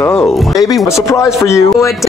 So, baby, a surprise for you. What?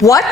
What?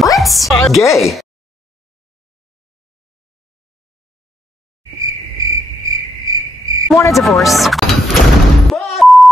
what? Gay. Want a divorce?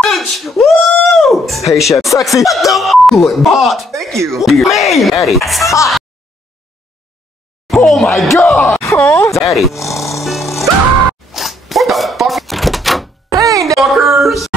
Bitch! Woo! Hey, chef. Sexy. What the Look hot. Thank you. Do your mean. Daddy. Oh my god. Huh? Daddy. fuckers!